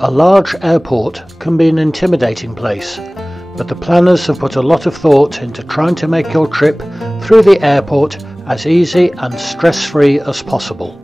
A large airport can be an intimidating place, but the planners have put a lot of thought into trying to make your trip through the airport as easy and stress-free as possible.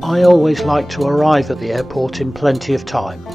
I always like to arrive at the airport in plenty of time.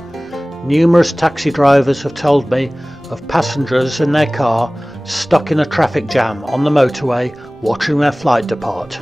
Numerous taxi drivers have told me of passengers in their car stuck in a traffic jam on the motorway watching their flight depart.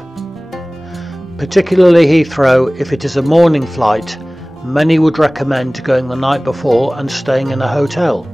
Particularly Heathrow, if it is a morning flight, many would recommend going the night before and staying in a hotel.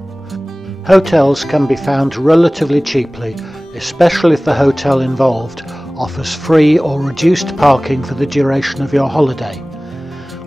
Hotels can be found relatively cheaply, especially if the hotel involved offers free or reduced parking for the duration of your holiday.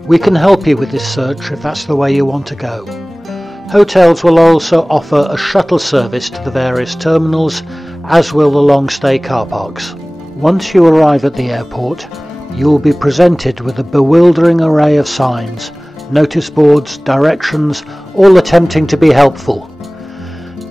We can help you with this search if that's the way you want to go. Hotels will also offer a shuttle service to the various terminals, as will the long stay car parks. Once you arrive at the airport, you will be presented with a bewildering array of signs, notice boards, directions, all attempting to be helpful.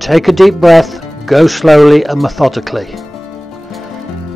Take a deep breath, go slowly and methodically.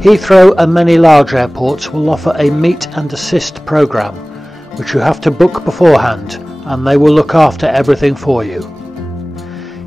Heathrow and many large airports will offer a meet and assist programme, which you have to book beforehand and they will look after everything for you.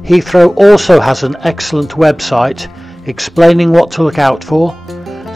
Heathrow also has an excellent website explaining what to look out for,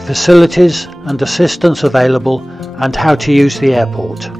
facilities and assistance available and how to use the airport.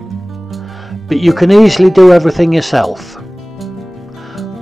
But you can easily do everything yourself.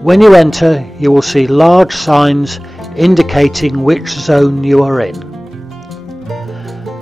When you enter you will see large signs indicating which zone you are in.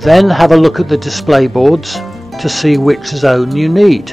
Then have a look at the display boards to see which zone you need.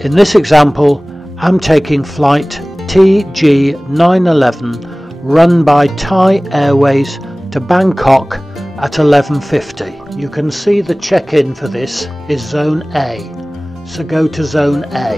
In this example, I'm taking flight TG911 run by Thai Airways to Bangkok at 11.50. You can see the check-in for this is Zone A, so go to Zone A.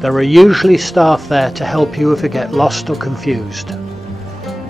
There are usually staff there to help you if you get lost or confused.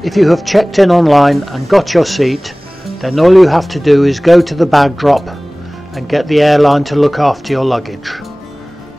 If you have checked in online and got your seat, then all you have to do is go to the bag drop and get the airline to look after your luggage.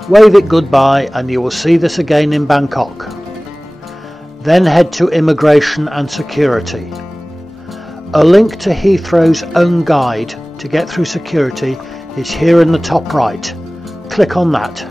Wave it goodbye and you will see this again in Bangkok. Then head to immigration and security. A link to Heathrow's own guide to get through security is here in the top right. Click on that.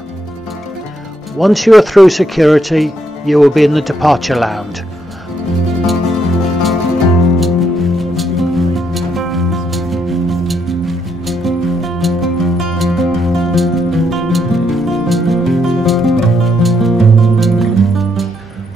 Once you are through security, you will be in the departure lounge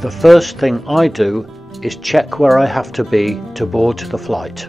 The first thing I do is check where I have to be to board the flight.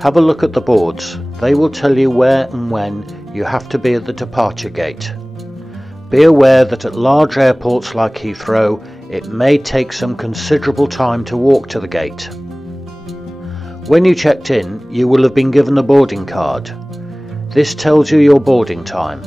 Have a look at the boards, they will tell you where and when you have to be at the departure gate. Be aware that at large airports like Heathrow it may take some considerable time to walk to the gate. When you checked in you will have been given a boarding card. This tells you your boarding time.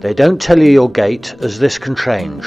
They don't tell you your gate as this can change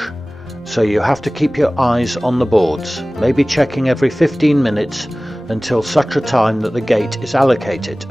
so you have to keep your eyes on the boards, maybe checking every 15 minutes until such a time that the gate is allocated.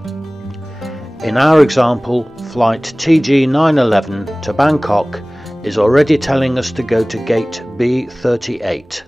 In our example, flight TG911 to Bangkok is already telling us to go to gate B38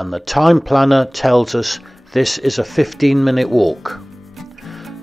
and the time planner tells us this is a 15 minute walk.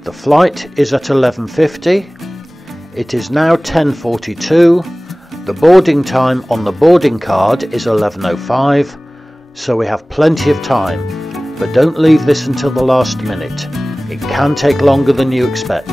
The flight is at 11.50, it is now 10.42 the boarding time on the boarding card is 11.05, so we have plenty of time, but don't leave this until the last minute. It can take longer than you expect.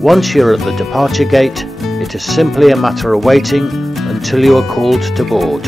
Once you're at the departure gate, it is simply a matter of waiting until you are called to board.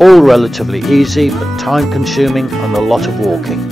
All relatively easy, but time consuming and a lot of walking.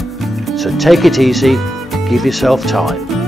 So take it easy, give yourself time.